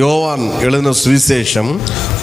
யோவான் எழுதின சுவிசேஷம்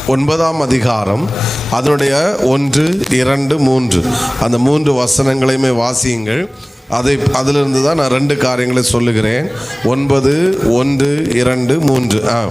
ஒன்பதாம் அதிகாரம் அதனுடைய ஒன்று இரண்டு மூன்று. அந்த மூன்று வசனங்களையுமே வாசியுங்கள். அதை அதிலிருந்து தான் நான் ரெண்டு காரியங்களை சொல்லுகிறேன். ஒன்பது ஒன்று இரண்டு மூன்று. ஆ.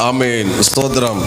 ஆமேன். ஸ்தோத்திரம்.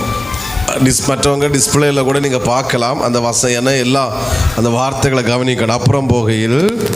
டிஸ் மற்றவங்க டிஸ்பிளேயில் கூட நீங்கள் பார்க்கலாம். அந்த வசம் ஏன்னா எல்லாம் அந்த வார்த்தைகளை கவனிக்கணும். அப்புறம் போகையில்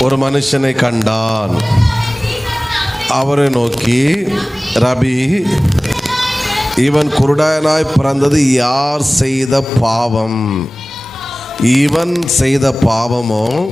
ஒரு மனுஷனை கண்டான். அவரை நோக்கி ரபி இவன் குருடாயனாய் பிறந்தது யார் செய்த பாவம்? இவன் செய்த பாவமோ?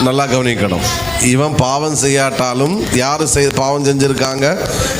நல்லா கவனிக்கணும். இவன் பாவம் செய்யாட்டாலும் யார் செய் பாவம் செஞ்சுருக்காங்க?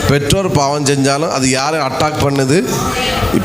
பெற்றோர் பாவம் செஞ்சாலும் அது யாரை அட்டாக் பண்ணுது?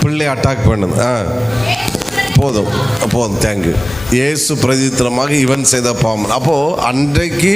பிள்ளை அட்டாக் பண்ணுது. ஆ. போதும். போதும் தேங்க்யூ இயேசு பிரதித்திரமாக இவன் செய்த பாவம். அப்போது அன்றைக்கு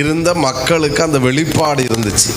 இருந்த மக்களுக்கு அந்த வெளிப்பாடு இருந்துச்சு.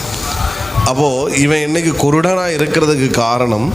அப்போது இவன் இன்னைக்கு குருடனாக இருக்கிறதுக்கு காரணம்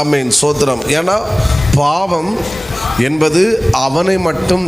ஆமீன் சோத்திரம். ஏன்னா பாவம் என்பது அவனை மட்டும்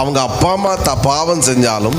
அவங்க அப்பா அம்மா த பாவம் செஞ்சாலும்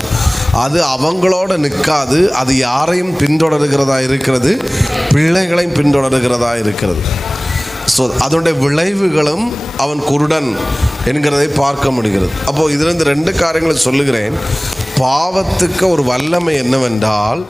அது அவங்களோட நிற்காது அது யாரையும் பின்தொடருகிறதா இருக்கிறது பிள்ளைகளையும் பின்தொடருகிறதா இருக்கிறது. ஸோ அதனுடைய விளைவுகளும் அவன் குருடன் என்கிறதை பார்க்க முடிகிறது. அப்போது இதிலிருந்து ரெண்டு காரியங்களை சொல்லுகிறேன். பாவத்துக்கு ஒரு வல்லமை என்னவென்றால்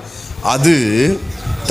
அது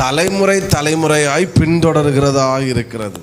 தலைமுறை தலைமுறையாய் பின்தொடர்கிறதாக இருக்கிறது.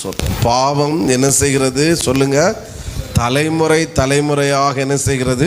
ஸோ பாவம் என்ன செய்கிறது? சொல்லுங்க. தலைமுறை தலைமுறையாக என்ன செய்கிறது?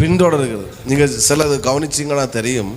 பின்தொடர்கிறது. நீங்கள் சிலது கவனிச்சிங்கன்னா தெரியும்.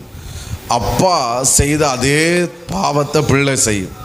அப்பா செய்த அதே பாவத்தை பிள்ளை செய்யும்.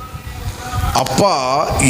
அப்பா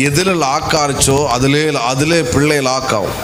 எதில் லாக் ஆரிச்சோ அதிலே அதிலே பிள்ளை லாக் ஆகும்.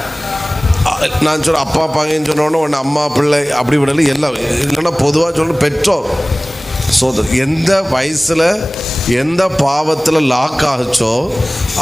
நான் சொல்ல அப்பா பையன் சொன்னோன்னே ஒன்று அம்மா பிள்ளை அப்படி விடல எல்லாம் இல்லைன்னா பொதுவாக சொல்லணும் பெற்றோர். ஸோ எந்த வயசில் எந்த பாவத்தில் லாக் ஆகுச்சோ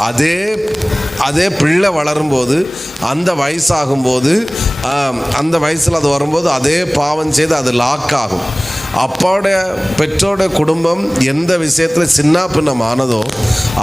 அதே அதே பிள்ளை வளரும்போது அந்த வயசாகும்போது அந்த வயசில் அது வரும்போது அதே பாவம் செய்து அது லாக் ஆகும். அப்பாவுடைய பெற்றோட குடும்பம் எந்த விஷயத்தில் சின்ன பின்னமானதோ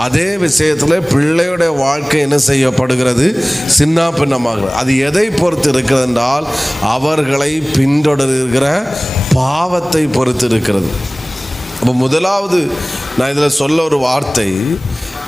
அதே விஷயத்தில் பிள்ளையுடைய வாழ்க்கை என்ன செய்யப்படுகிறது? சின்ன பின்னமாகிறது. அது எதை பொறுத்து இருக்கிறது என்றால் அவர்களை பின்தொடர்கிற பாவத்தை பொறுத்து இருக்கிறது. அப்போ முதலாவது நான் இதில் சொல்ல ஒரு வார்த்தை.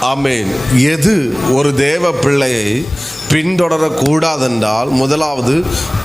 ஆமேன். எது ஒரு தேவ பிள்ளையை பின்தொடரக்கூடாதென்றால் முதலாவது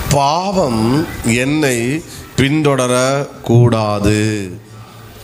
பாவம் என்னை பின்தொடரக்கூடாது.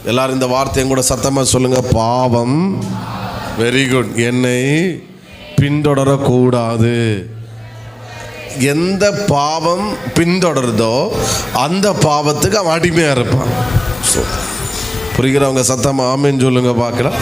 எல்லாரும் இந்த வார்த்தையும் கூட சத்தமாக சொல்லுங்கள் பாவம் வெரி குட் என்னை பின்தொடரக்கூடாது. எந்த பாவம் பின்தொடருதோ அந்த பாவத்துக்கு அவன் அடிமையாக இருப்பான். So, புரிகிறவங்க சத்தமாக ஆமின்னு சொல்லுங்க பார்க்கலாம்.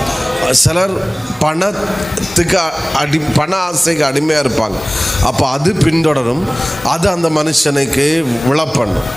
சிலர் பணத்துக்கு அடி பண ஆசைக்கு அடிமையாக இருப்பாங்க. அப்போ அது பின்தொடரும். அது அந்த மனுஷனுக்கு விழப்பண்ணும்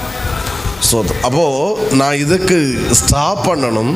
ஸ்தோத் அப்போது நான் இதுக்கு ஸ்டாப் பண்ணணும்.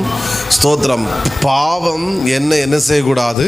ஸ்தோத்திரம். பாவம் என்ன என்ன செய்யக்கூடாது?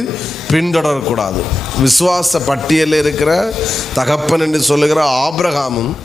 பின்தொடரக்கூடாது. விசுவாச பட்டியலில் இருக்கிற தகப்பன் என்று சொல்லுகிற ஆபிரகாமும்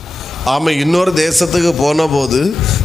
ஆமாம் இன்னொரு தேசத்துக்கு போனபோது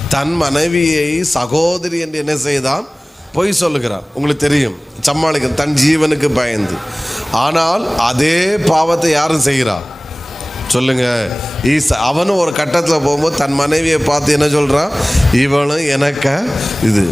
தன் மனைவியை சகோதரி என்று என்ன செய்தான்? பொய் சொல்லுகிறான். உங்களுக்கு தெரியும் சமாளிக்க தன் ஜீவனுக்கு பயந்து. ஆனால் அதே பாவத்தை யாரும் செய்கிறான் சொல்லுங்க. ஈச அவனும் ஒரு கட்டத்தில் போகும்போது தன் மனைவியை பார்த்து என்ன சொல்கிறான் இவனும் எனக்கு இது.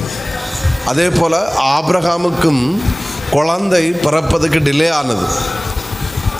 அதே போல் ஆப்ரஹாமுக்கும் குழந்தை பிறப்பதுக்கு டிலே ஆனது.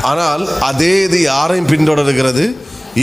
ஆனால் அதே இது யாரையும் பின்தொடர்கிறது?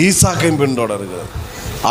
ஈசாக்கையும் பின்தொடர்கிறது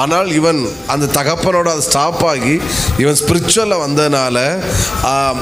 ஆனால் இவன் அந்த தகப்பனோட அது ஸ்டாப் ஆகி இவன் ஸ்பிரிச்சுவலில் வந்ததுனால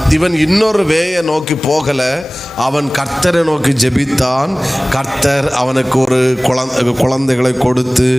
இவன் இன்னொரு வேயை நோக்கி போகலை. அவன் கர்த்தரை நோக்கி ஜெபித்தான். கர்த்தர் அவனுக்கு ஒரு குழந்தை குழந்தைகளை கொடுத்து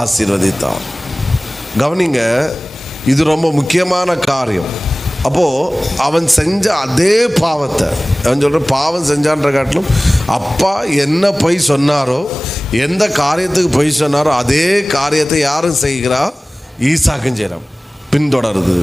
ஆசீர்வதித்தான். கவனிங்க இது ரொம்ப முக்கியமான காரியம். அப்போது அவன் செஞ்ச அதே பாவத்தை அவன் சொல்கிற பாவம் செஞ்சான்ற காட்டிலும் அப்பா என்ன பொய் சொன்னாரோ எந்த காரியத்துக்கு பொய் சொன்னாரோ அதே காரியத்தை யாரும் செய்கிறா? ஈசாக்கும் செய்கிறான் பின்தொடருது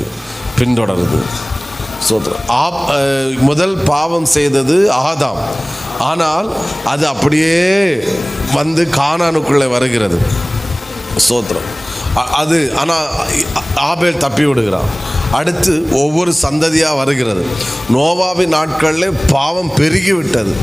பின்தொடருது. சோத்ரம் ஆப் முதல் பாவம் செய்தது ஆதாம். ஆனால் அது அப்படியே வந்து காணானுக்குள்ளே வருகிறது. சோத்திரம். அது ஆனால் ஆபேல் தப்பி விடுகிறான். அடுத்து ஒவ்வொரு சந்ததியாக வருகிறது. நோவாவின் நாட்களில் பாவம் பெருகிவிட்டது.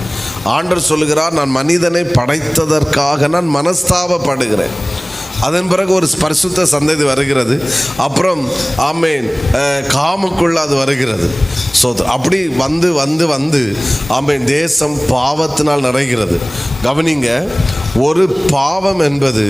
ஆண்டர் சொல்லுகிறார் நான் மனிதனை படைத்ததற்காக நான் மனஸ்தாபப்படுகிறேன். அதன் பிறகு ஒரு ஸ்பர்சுத்த சந்ததி வருகிறது. அப்புறம் ஆமேன். அஹ், காமுக்குள்ள அது வருகிறது. ஸோ அப்படி வந்து வந்து வந்து ஆமேன் தேசம் பாவத்தினால் நிறைகிறது. கவனிங்க ஒரு பாவம் என்பது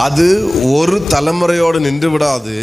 அது ஒரு தலைமுறையோடு நின்று விடாது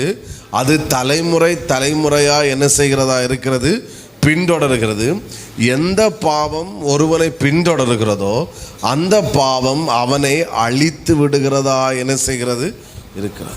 அது தலைமுறை தலைமுறையாக என்ன செய்கிறதா இருக்கிறது? பின்தொடர்கிறது. எந்த பாவம் ஒருவனை பின்தொடர்கிறதோ அந்த பாவம் அவனை அழித்து விடுகிறதா என்ன செய்கிறது? இருக்கிறது.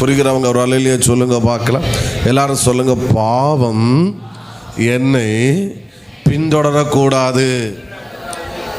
புரிகிறவங்க ஒரு அலையிலேயே சொல்லுங்க பார்க்கலாம். எல்லாரும் சொல்லுங்க பாவம் என்னை பின்தொடரக்கூடாது.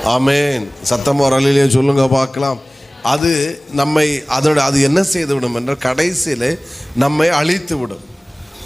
ஆமேன். சத்தம் ஒரு அலையிலேயே சொல்லுங்க பார்க்கலாம். அது நம்மை அதோட அது என்ன செய்து விடும் என்றால் கடைசியில் நம்மை அழித்து விடும்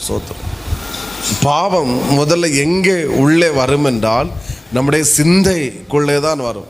சோத்திரம் பாவம் முதல்ல எங்கே உள்ளே வரும் என்றால் நம்முடைய சிந்தைக்குள்ளே தான் வரும்.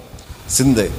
சிந்தை.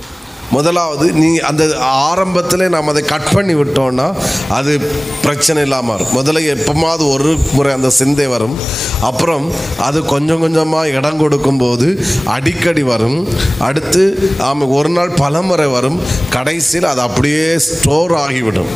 முதலாவது நீ அந்த ஆரம்பத்தில் நாம் அதை கட் பண்ணி விட்டோம்னா அது பிரச்சனை இல்லாமல் இருக்கும் முதல்ல எப்போமாவது ஒரு முறை அந்த சிந்தை வரும். அப்புறம் அது கொஞ்சம் கொஞ்சமாக இடம் கொடுக்கும்போது அடிக்கடி வரும். அடுத்து ஆமாம் ஒரு நாள் பல முறை வரும். கடைசியில் அது அப்படியே ஸ்டோர் ஆகிவிடும்.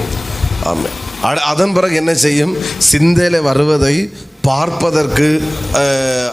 ஆமாம் அட- அதன் பிறகு என்ன செய்யும்? சிந்தையில் வருவதை பார்ப்பதற்கு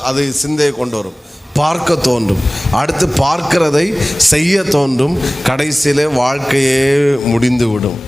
அது சிந்தையை கொண்டு வரும். பார்க்க தோன்றும். அடுத்து பார்க்கிறதை செய்ய தோன்றும். கடைசியில் வாழ்க்கையே முடிந்துவிடும்.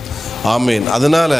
ஆமீன். அதனால்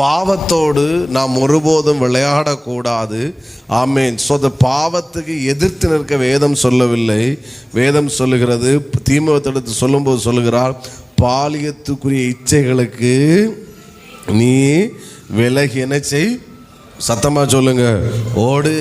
பாவத்தோடு நாம் ஒருபோதும் விளையாடக்கூடாது. ஆமீன். ஸோ அந்த பாவத்துக்கு எதிர்த்து நிற்க வேதம் சொல்லவில்லை. வேதம் சொல்லுகிறது தீமகத்தெடுத்து சொல்லும்போது சொல்லுகிறார் பாலியத்துக்குரிய இச்சைகளுக்கு நீ விலகி என்ன செய். சத்தமாக சொல்லுங்க. ஓடு.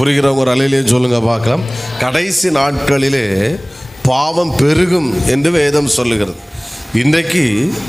புரிகிறவங்க ஒரு அலையிலேயே சொல்லுங்க பார்க்கலாம். கடைசி நாட்களிலே பாவம் பெருகும் என்று வேதம் சொல்லுகிறது. இன்றைக்கு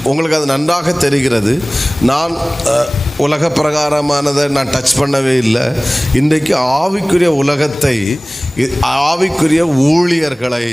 உங்களுக்கு அது நன்றாக தெரிகிறது. நான் உலக பிரகாரமானதை நான் டச் பண்ணவே இல்லை. இன்றைக்கு ஆவிக்குரிய உலகத்தை ஆவிக்குரிய ஊழியர்களை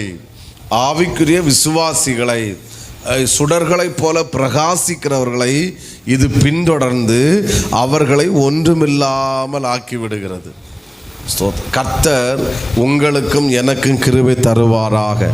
ஆவிக்குரிய விசுவாசிகளை சுடர்களைப் போல பிரகாசிக்கிறவர்களை இது பின்தொடர்ந்து அவர்களை ஒன்றுமில்லாமல் ஆக்கிவிடுகிறது. கர்த்தர் உங்களுக்கும் எனக்கும் கிருபை தருவாராக.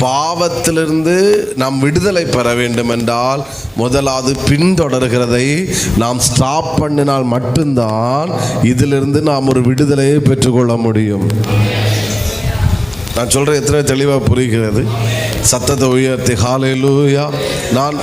பாவத்திலிருந்து நாம் விடுதலை பெற வேண்டும் என்றால் முதலாவது பின்தொடர்கிறதை நாம் ஸ்டாப் பண்ணினால் மட்டும்தான் இதிலிருந்து நாம் ஒரு விடுதலையை பெற்றுக்கொள்ள முடியும். நான் சொல்கிறேன் எத்தனை தெளிவாக புரிகிறது. சத்தத்தை உயர்த்தி ஹாலேலூயா நான்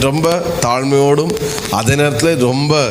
ரொம்ப தாழ்மையோடும் அதே நேரத்தில் ரொம்ப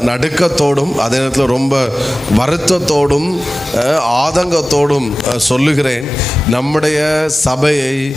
நடுக்கத்தோடும் அதே நேரத்தில் ரொம்ப வருத்தத்தோடும் ஆதங்கத்தோடும் சொல்லுகிறேன். நம்முடைய சபையை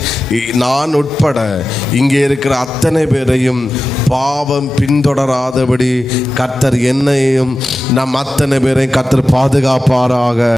நான் உட்பட இங்கே இருக்கிற அத்தனை பேரையும் பாவம் பின்தொடராதபடி கர்த்தர் என்னையும் நம் அத்தனை பேரையும் கர்த்தர் பாதுகாப்பாராக